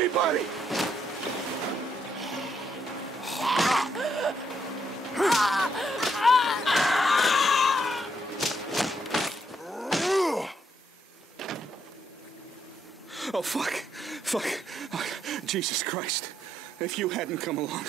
anybody! Oh, fuck. Fuck. Oh, Jesus Christ. If you hadn't come along.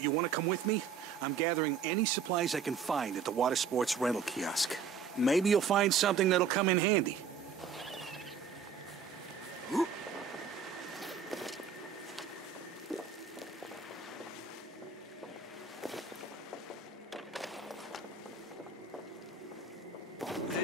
You want to come with me? I'm gathering any supplies I can find at the water sports rental kiosk. Maybe you'll find something that'll come in handy.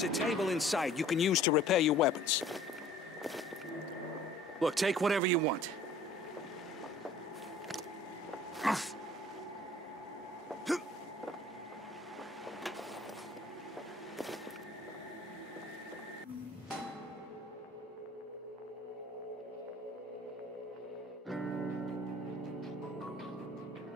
There's a table inside you can use to repair your weapons. Look, take whatever you want.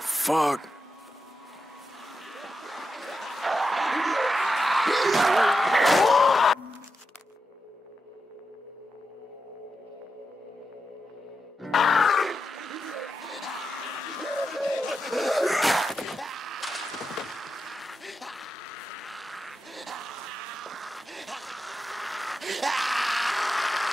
fuck.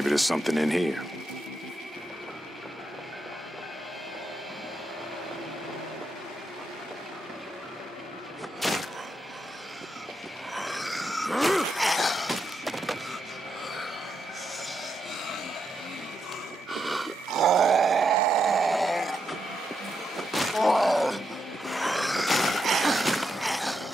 Maybe there's something in here.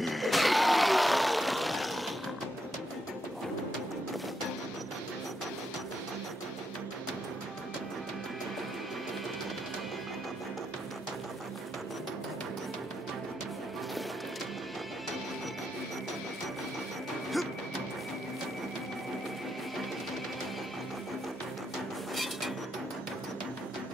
Yeah.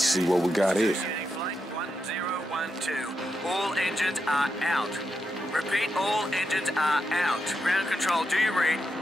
Let's see what we got here. Flight 1012. All engines are out. Repeat, all engines are out. Ground control, do you read?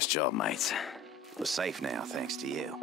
Nice job, mates. We're safe now, thanks to you.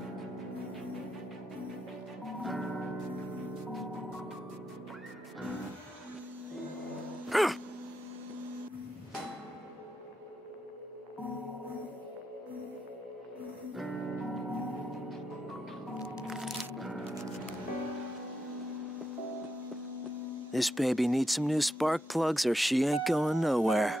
This baby needs some new spark plugs or she ain't going nowhere.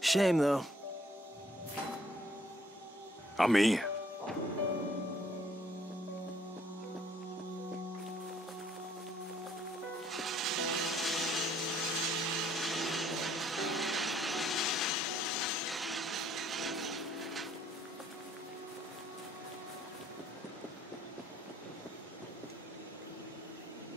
Shame though. I'm in.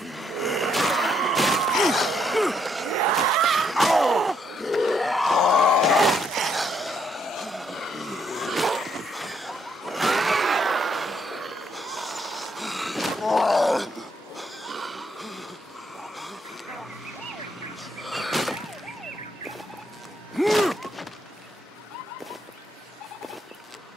Yeah.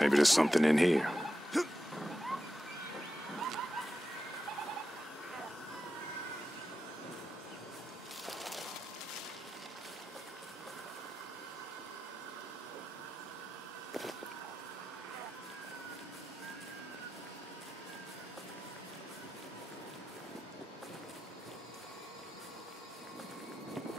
Maybe there's something in here.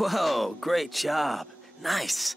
Whoa, great job. Nice.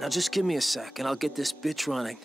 Now just give me a sec and I'll get this bitch running.